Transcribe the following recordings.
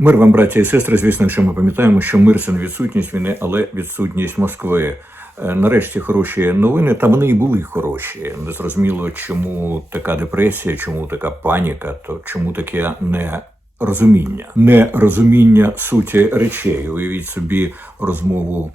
Мир вам, браття і сестри. Звісно, що ми пам'ятаємо, що мир це не відсутність війни, але відсутність Москви. Е, Нарешті хороші новини, та вони і були хороші. Незрозуміло, чому така депресія, чому така паніка, то чому таке нерозуміння, нерозуміння суті речей. Уявіть собі розмову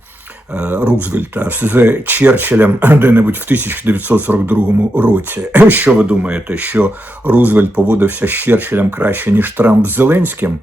е, Рузвельта з Черчиллем де-небудь в 1942 році. Що ви думаєте, що Рузвельт поводився з Черчиллем краще ніж Трамп з Зеленським?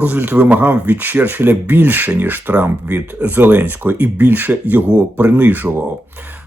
Рузвельт вимагав від Черчилля більше, ніж Трамп від Зеленського, і більше його принижував.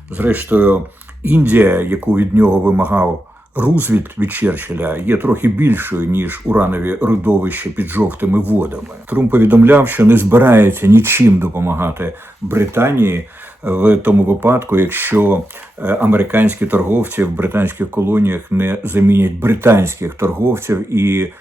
Зрештою, Індія, яку від нього вимагав Рузвельт від Черчилля, є трохи більшою, ніж уранові родовища під жовтими водами. Трумп повідомляв, що не збирається нічим допомагати Британії в тому випадку, якщо е, американські торговці в британських колоніях не замінять британських торговців і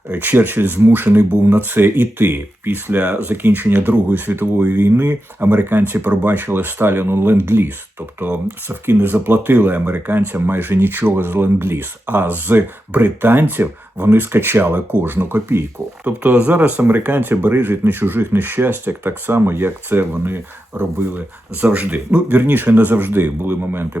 Черчилль змушений був на це іти. Після закінчення Другої світової війни американці пробачили Сталіну ленд-ліз. Тобто Савки не заплатили американцям майже нічого з ленд-ліз, а з британців вони скачали кожну копійку. Тобто зараз американці бережуть на чужих нещастях так само, як це вони робили завжди. Ну вірніше, не завжди були моменти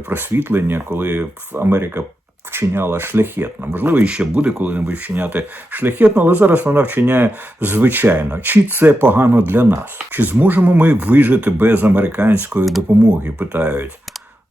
просвітлення, коли Америка вчиняла шляхетно. Можливо, і ще буде коли-небудь вчиняти шляхетно, але зараз вона вчиняє звичайно. Чи це погано для нас? Чи зможемо ми вижити без американської допомоги? Питають.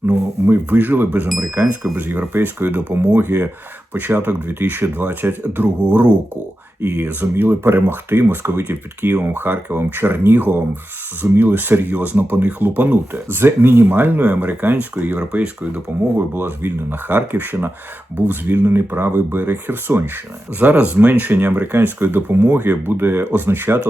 Ну, ми вижили без американської, без європейської допомоги початок 2022 року і зуміли перемогти московитів під Києвом, Харковом, Черніговом, зуміли серйозно по них лупанути. З мінімальною американською і європейською допомогою була звільнена Харківщина, був звільнений правий берег Херсонщини. Зараз зменшення американської допомоги буде означати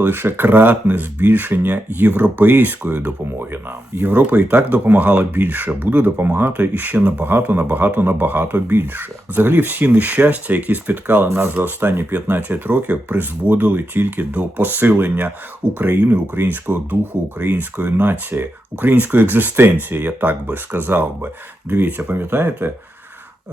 лише кратне збільшення європейської допомоги нам. Європа і так допомагала більше, буде допомагати іще набагато, набагато, набагато більше. Взагалі, всі нещастя, які спіткали нас за останні 15 років років призводили тільки до посилення України, українського духу, української нації, української екзистенції, я так би сказав би. Дивіться, пам'ятаєте?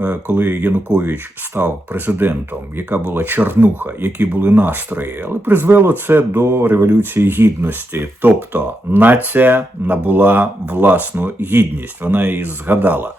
Е, коли Янукович став президентом, яка була чорнуха, які були настрої, але призвело це до революції гідності. Тобто нація набула власну гідність, вона її згадала.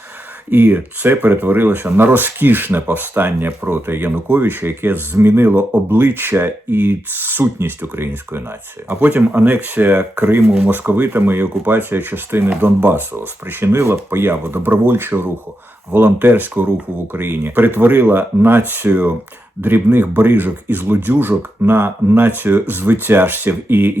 І це перетворилося на розкішне повстання проти Януковича, яке змінило обличчя і сутність української нації. А потім анексія Криму московитами і окупація частини Донбасу спричинила появу добровольчого руху, волонтерського руху в Україні, перетворила націю. Дрібних брижок і злодюжок на націю звитяжців і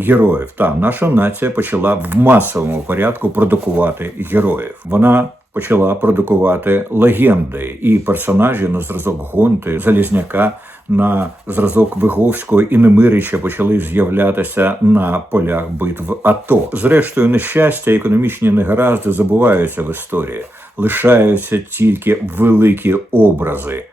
героїв. Та наша нація почала в масовому порядку продукувати героїв. Вона почала продукувати легенди і персонажі на зразок Гонти, Залізняка. На зразок Виговського і Немирича почали з'являтися на полях битв АТО. Зрештою, нещастя, економічні негаразди забуваються в історії, лишаються тільки великі образи.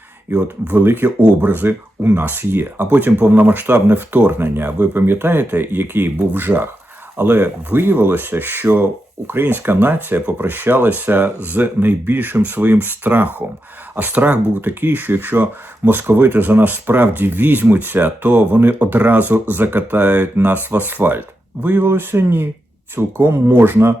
І от великі образи у нас є. А потім повномасштабне вторгнення. Ви пам'ятаєте, який був жах? Але виявилося, що українська нація попрощалася з найбільшим своїм страхом. А страх був такий, що якщо московити за нас справді візьмуться, то вони одразу закатають нас в асфальт. Виявилося ні. Цілком можна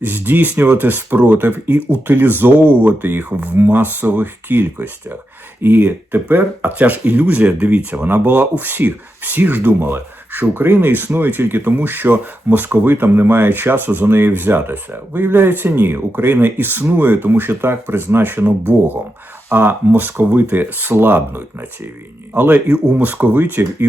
здійснювати спротив і утилізовувати їх в масових кількостях. І тепер, а ця ж ілюзія, дивіться, вона була у всіх. Всі ж думали, що Україна існує тільки тому, що московитам немає часу за неї взятися. Виявляється, ні, Україна існує, тому що так призначено Богом. А московити слабнуть на цій війні. Але і у московитів, і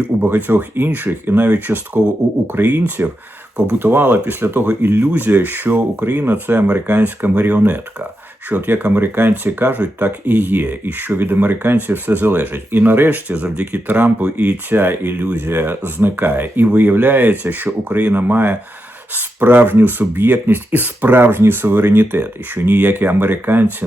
у багатьох інших, і навіть частково у українців побутувала після того ілюзія, що Україна це американська маріонетка що от як американці кажуть, так і є, і що від американців все залежить. І нарешті, завдяки Трампу, і ця ілюзія зникає. І виявляється, що Україна має справжню суб'єктність і справжній суверенітет, і що ніякі американці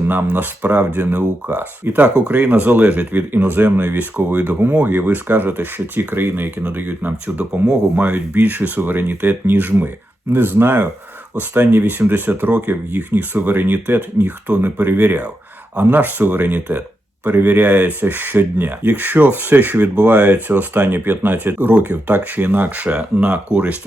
нам насправді не указ. І так Україна залежить від іноземної військової допомоги. І ви скажете, що ті країни, які надають нам цю допомогу, мають більший суверенітет ніж ми. Не знаю. Останні 80 років їхній суверенітет ніхто не перевіряв. А наш суверенітет перевіряється щодня. Якщо все, що відбувається останні 15 років, так чи інакше на користь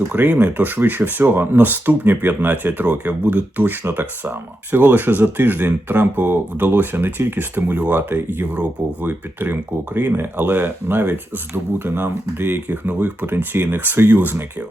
України, то швидше всього наступні 15 років буде точно так само. Всього лише за тиждень Трампу вдалося не тільки стимулювати Європу в підтримку України, але навіть здобути нам деяких нових потенційних союзників.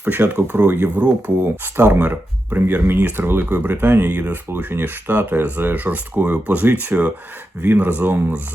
Спочатку про Європу Стармер, прем'єр-міністр Великої Британії, їде в Сполучені Штати з жорсткою позицією. Він разом з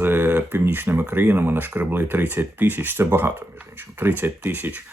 північними країнами нашкребли 30 тисяч. Це багато між іншим. 30 тисяч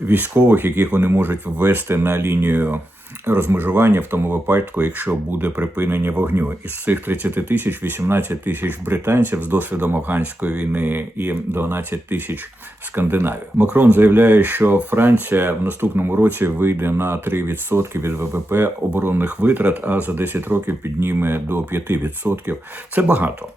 військових, яких вони можуть ввести на лінію розмежування в тому випадку, якщо буде припинення вогню. Із цих 30 тисяч 18 тисяч британців з досвідом афганської війни і 12 тисяч скандинавів. Макрон заявляє, що Франція в наступному році вийде на 3% від ВВП оборонних витрат, а за 10 років підніме до 5%. Це багато.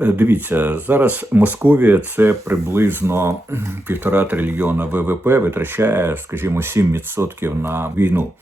Е, Дивіться, зараз Московія це приблизно півтора трильйона ВВП витрачає, скажімо, 7% на війну.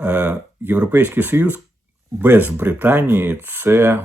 Е, Європейський Союз без Британії це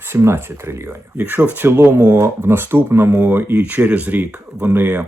17 трильйонів. Якщо в цілому в наступному і через рік вони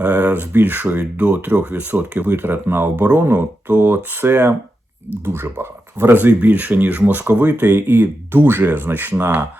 е, збільшують до 3% витрат на оборону, то це дуже багато. В рази більше, ніж московити, і дуже значна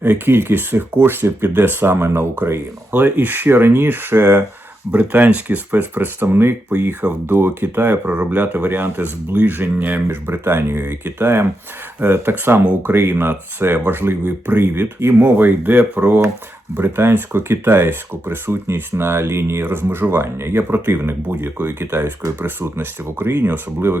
кількість цих коштів піде саме на Україну. Але іще раніше британський спецпредставник поїхав до Китаю проробляти варіанти зближення між Британією і Китаєм. Е, Так само Україна це важливий привід, і мова йде про британсько-китайську присутність на лінії розмежування. Я противник будь-якої китайської присутності в Україні, особливо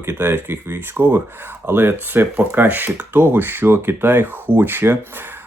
китайських військових, але це показчик того, що Китай хоче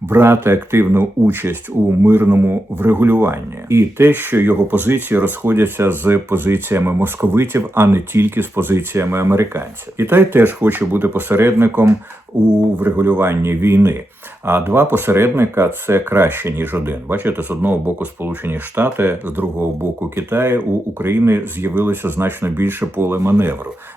брати активну участь у мирному врегулюванні, і те, що його позиції розходяться з позиціями московитів, а не тільки з позиціями американців. Китай теж хоче бути посередником у врегулюванні війни. А два посередника це краще ніж один. Бачите, з одного боку Сполучені Штати, з другого боку Китай у України з'явилося значно більше поле маневру.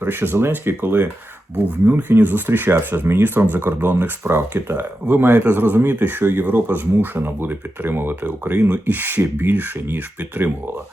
До речі, Зеленський, коли був в Мюнхені, зустрічався з міністром закордонних справ Китаю. Ви маєте зрозуміти, що Європа змушена буде підтримувати Україну іще більше ніж підтримувала,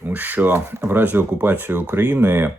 тому що в разі окупації України.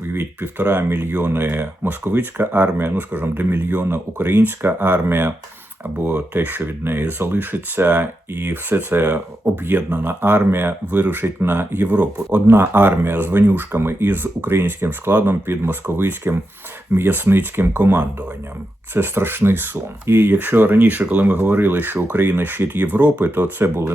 Уявіть, півтора мільйони московицька армія, ну скажімо, до мільйона українська армія, або те, що від неї залишиться, і все це об'єднана армія вирушить на Європу. Одна армія з ванюшками і з українським складом під московицьким м'ясницьким командуванням. Це страшний сон. І якщо раніше, коли ми говорили, що Україна щит Європи, то це були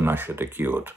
наші такі от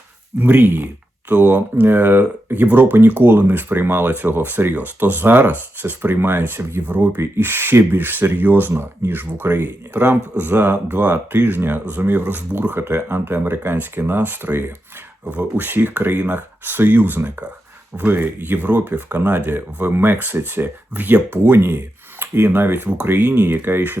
мрії. То е, Європа ніколи не сприймала цього всерйоз. То зараз це сприймається в Європі і ще більш серйозно ніж в Україні. Трамп за два тижні зумів розбурхати антиамериканські настрої в усіх країнах-союзниках в Європі, в Канаді, в Мексиці, в Японії і навіть в Україні, яка ще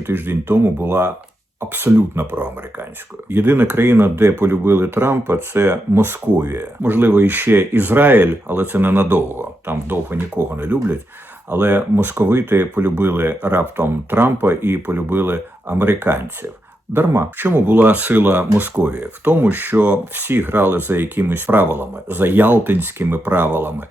тиждень тому була абсолютно проамериканською. Єдина країна, де полюбили Трампа, це Московія. Можливо, іще Ізраїль, але це ненадовго. Там довго нікого не люблять. Але московити полюбили раптом Трампа і полюбили американців. Дарма в чому була сила Московії? В тому, що всі грали за якимись правилами, за ялтинськими правилами,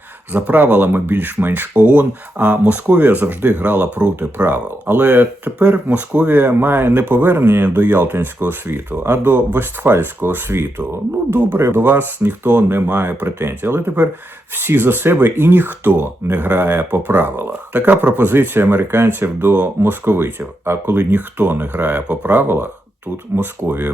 за правилами більш-менш ООН, а Московія завжди грала проти правил. Але тепер Московія має не повернення до Ялтинського світу, а до Вестфальського світу. Ну добре, до вас ніхто не має претензій, але тепер всі за себе і ніхто не грає по правилах. Така пропозиція американців до московитів. А коли ніхто не грає по правилах. Тут Московія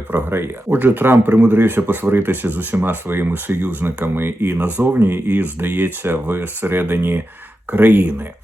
програє. Отже, Трамп примудрився посваритися з усіма своїми союзниками і назовні, і здається, всередині країни.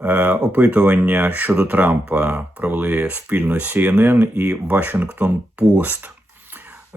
Е, опитування щодо Трампа провели спільно CNN і Washington Post.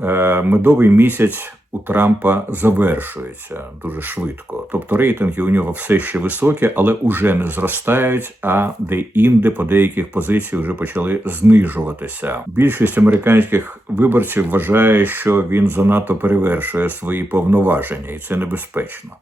Е, медовий місяць у Трампа завершується дуже швидко. Тобто рейтинги у нього все ще високі, але уже не зростають. А де-інде по деяких позицій вже почали знижуватися. Більшість американських виборців вважає, що він занадто перевершує свої повноваження, і це небезпечно.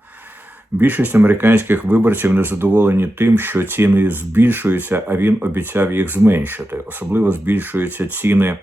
Більшість американських виборців незадоволені тим, що ціни збільшуються, а він обіцяв їх зменшити. Особливо збільшуються ціни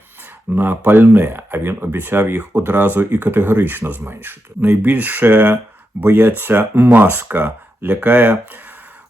на пальне, а він обіцяв їх одразу і категорично зменшити. Найбільше бояться маска, лякає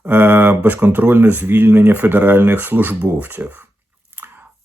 е, безконтрольне звільнення федеральних службовців.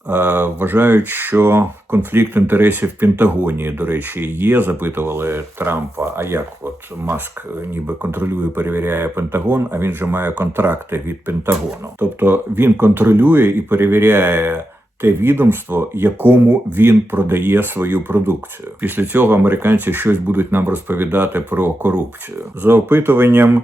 Е, Вважають, що конфлікт інтересів Пентагоні, до речі, є. Запитували Трампа. А як от Маск ніби контролює, перевіряє Пентагон, а він же має контракти від Пентагону. Тобто він контролює і перевіряє те відомство, якому він продає свою продукцію. Після цього американці щось будуть нам розповідати про корупцію. За опитуванням.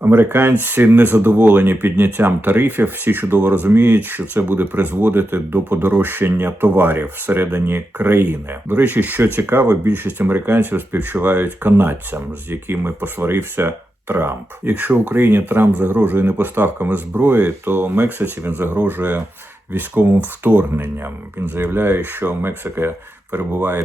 Американці незадоволені підняттям тарифів. Всі чудово розуміють, що це буде призводити до подорожчання товарів всередині країни. До речі, що цікаво, більшість американців співчувають канадцям, з якими посварився. Трамп, якщо Україні Трамп загрожує не поставками зброї, то Мексиці він загрожує військовим вторгненням. Він заявляє, що Мексика перебуває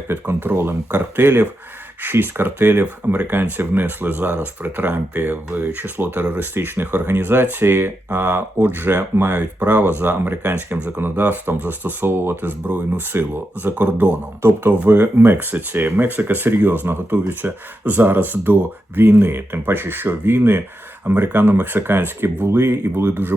під контролем картелів. Шість картелів американці внесли зараз при Трампі в число терористичних організацій, а отже, мають право за американським законодавством застосовувати збройну силу за кордоном, тобто в Мексиці. Мексика серйозно готується зараз до війни, тим паче, що війни американо-мексиканські були і були дуже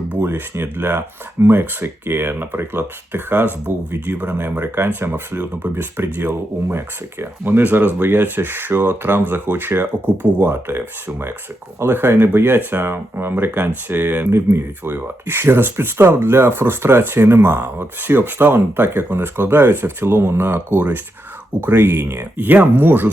болісні для Мексики. Наприклад, Техас був відібраний американцям абсолютно по безпреділу у Мексики. Вони зараз бояться, що Трамп захоче окупувати всю Мексику, але хай не бояться, американці не вміють воювати. Ще раз підстав для фрустрації нема. От всі обставини, так як вони складаються, в цілому на користь. Україні я можу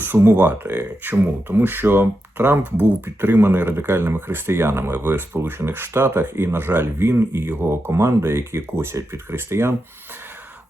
сумувати. Чому? Тому що Трамп був підтриманий радикальними християнами в Сполучених Штатах, і, на жаль, він і його команда, які косять під християн,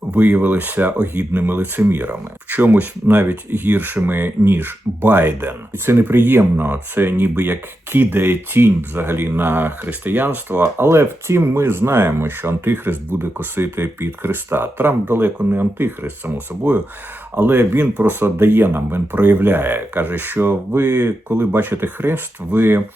виявилися огідними лицемірами, в чомусь навіть гіршими ніж Байден, і це неприємно. Це ніби як кидає тінь взагалі на християнство. Але втім, ми знаємо, що антихрист буде косити під Христа. Трамп далеко не антихрист, само собою. Але він просто дає нам, він проявляє, каже, що ви, коли бачите хрест, ви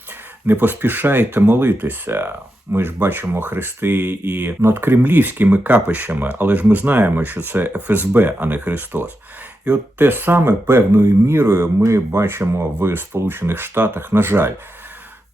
не поспішаєте молитися. Ми ж бачимо хрести і над кремлівськими капищами, але ж ми знаємо, що це ФСБ, а не Христос. І от те саме певною мірою ми бачимо в Сполучених Штатах, на жаль.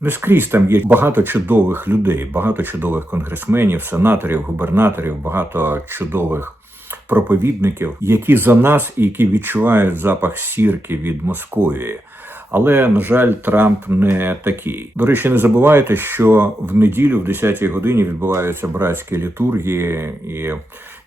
Не скрізь там є багато чудових людей, багато чудових конгресменів, сенаторів, губернаторів, багато чудових проповідників, які за нас і які відчувають запах сірки від Московії. Але на жаль, Трамп не такий. До речі, не забувайте, що в неділю, в 10-й годині, відбуваються братські літургії, і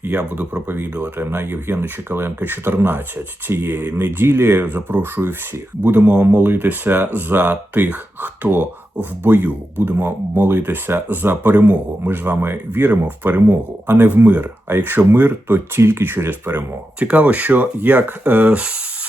я буду проповідувати на Євгена Чекаленка 14 цієї неділі. Запрошую всіх. Будемо молитися за тих, хто в бою. Будемо молитися за перемогу. Ми ж з вами віримо в перемогу, а не в мир. А якщо мир, то тільки через перемогу. Цікаво, що як е,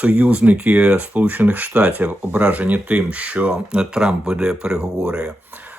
союзники Сполучених Штатів ображені тим, що Трамп веде переговори.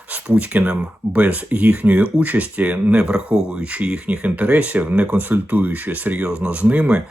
З Путіним без їхньої участі, не враховуючи їхніх інтересів, не консультуючи серйозно з ними,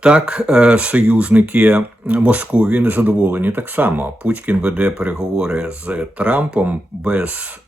так е, союзники Московії незадоволені так само. Путін веде переговори з Трампом без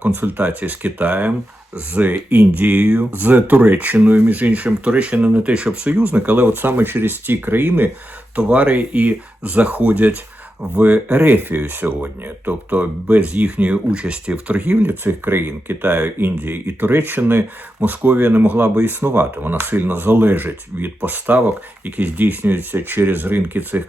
консультації консультацій з Китаєм. З Індією, з Туреччиною, між іншим, Туреччина не те, щоб союзник, але от саме через ті країни товари і заходять в Ерефію сьогодні, тобто без їхньої участі в торгівлі цих країн Китаю, Індії і Туреччини, Московія не могла би існувати. Вона сильно залежить від поставок, які здійснюються через ринки цих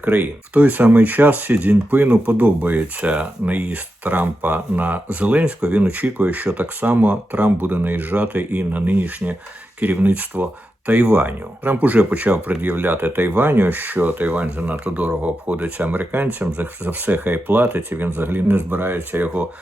країн. В той самий час Сі Цзіньпину подобається наїзд Трампа на Зеленського. Він очікує, що так само Трамп буде наїжджати і на нинішнє керівництво. Тайваню Трамп уже почав пред'являти Тайваню, що Тайвань занадто дорого обходиться американцям. За, все хай платить, і він взагалі не збирається його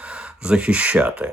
захищати.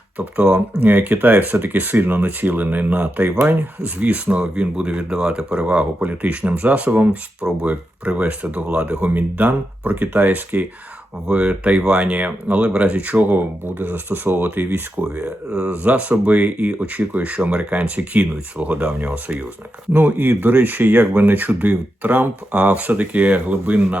Тобто е, Китай все-таки сильно націлений на Тайвань. Звісно, він буде віддавати перевагу політичним засобам, спробує привести до влади Гоміндан прокитайський в Тайвані, але в разі чого буде застосовувати військові е, засоби, і очікує, що американці кинуть свого давнього союзника. Ну і до речі, як би не чудив Трамп, а все-таки глибинна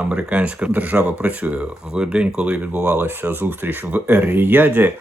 американська держава працює в день, коли відбувалася зустріч в Ер-Ріяді,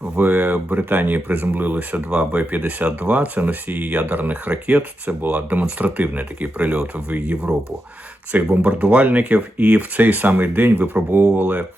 В Британії приземлилося два Б-52, це носії ядерних ракет. Це була демонстративний такий прильот в Європу цих бомбардувальників. І в цей самий день випробовували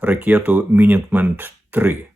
ракету Мінітмент 3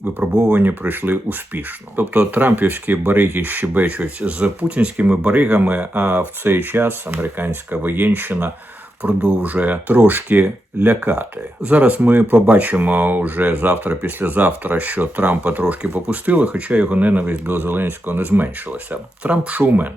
Випробовування пройшли успішно. Тобто трампівські бариги щебечуть з путінськими баригами, а в цей час американська воєнщина продовжує трошки лякати. Зараз ми побачимо вже завтра, післязавтра, що Трампа трошки попустили, хоча його ненависть до Зеленського не зменшилася. Трамп шоумен.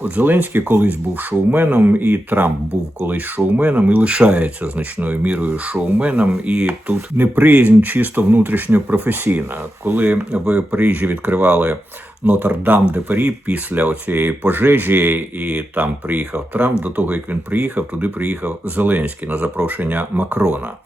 От Зеленський колись був шоуменом, і Трамп був колись шоуменом, і лишається значною мірою шоуменом. І тут неприязнь чисто внутрішньо професійна. Коли в Парижі відкривали Нотр-Дам де Парі після цієї пожежі, і там приїхав Трамп. До того як він приїхав, туди приїхав Зеленський на запрошення Макрона.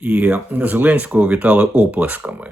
І Зеленського вітали оплесками.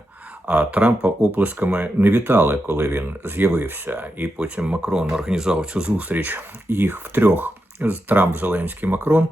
А Трампа оплесками не вітали, коли він з'явився. І потім Макрон організував цю зустріч їх втрьох Трамп, Зеленський, Макрон.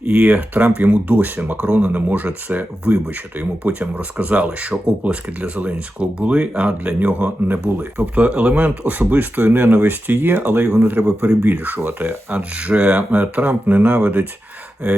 І Трамп йому досі Макрона не може це вибачити. Йому потім розказали, що оплески для Зеленського були, а для нього не були. Тобто елемент особистої ненависті є, але його не треба перебільшувати. Адже е, Трамп ненавидить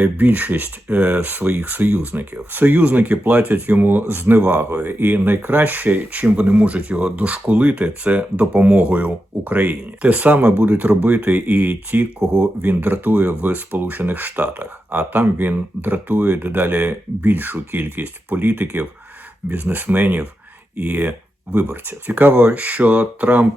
більшість е, своїх союзників. Союзники платять йому зневагою, і найкраще, чим вони можуть його дошкулити, це допомогою Україні. Те саме будуть робити і ті, кого він дратує в Сполучених Штатах. А там він дратує дедалі більшу кількість політиків, бізнесменів і виборців. Цікаво, що Трамп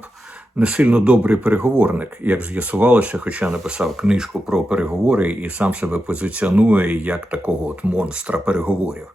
не сильно добрий переговорник, як з'ясувалося, хоча написав книжку про переговори і сам себе позиціонує як такого от монстра переговорів.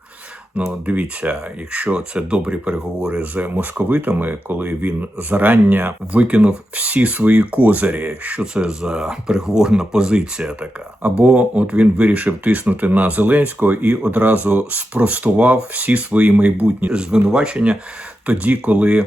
Ну, дивіться, якщо це добрі переговори з московитами, коли він зарання викинув всі свої козирі, що це за переговорна позиція така, або от він вирішив тиснути на Зеленського і одразу спростував всі свої майбутні звинувачення тоді, коли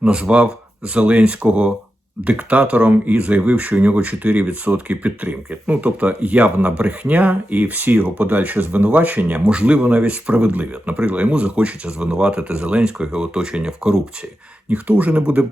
назвав Зеленського диктатором і заявив, що у нього 4% підтримки. Ну тобто явна брехня і всі його подальші звинувачення, можливо, навіть справедливі. Наприклад, йому захочеться звинуватити Зеленського його оточення в корупції. Ніхто вже не буде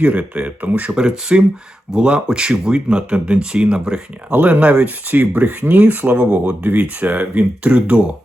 вірити, тому що перед цим була очевидна тенденційна брехня. Але навіть в цій брехні, слава Богу, дивіться, він Трюдо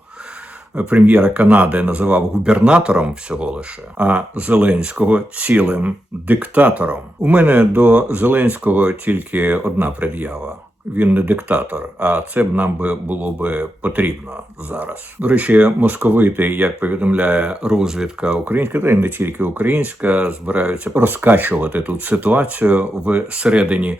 прем'єра Канади називав губернатором всього лише, а Зеленського цілим диктатором. У мене до Зеленського тільки одна пред'ява. Він не диктатор, а це б нам би було би потрібно зараз. До речі, московити, як повідомляє розвідка українська, та й не тільки українська, збираються розкачувати тут ситуацію всередині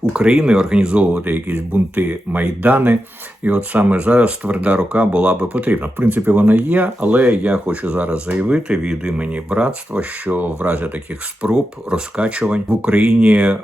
України, організовувати якісь бунти майдани. І от саме зараз тверда рука була би потрібна. В принципі, вона є, але я хочу зараз заявити від імені братства, що в разі таких спроб розкачувань в Україні е,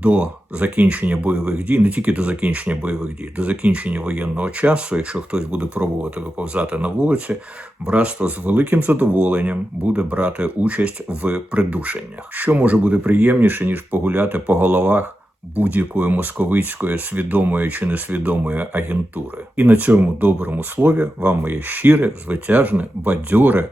до закінчення бойових дій, не тільки до закінчення бойових дій, до закінчення воєнного часу, якщо хтось буде пробувати виповзати на вулиці, братство з великим задоволенням буде брати участь в придушеннях. Що може бути приємніше ніж погуляти по головах? Будь-якої московицької свідомої чи несвідомої агентури, і на цьому доброму слові вам моє щире, звитяжне, бадьоре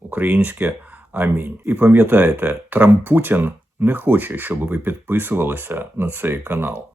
українське амінь. І пам'ятаєте, Трампутін не хоче, щоб ви підписувалися на цей канал.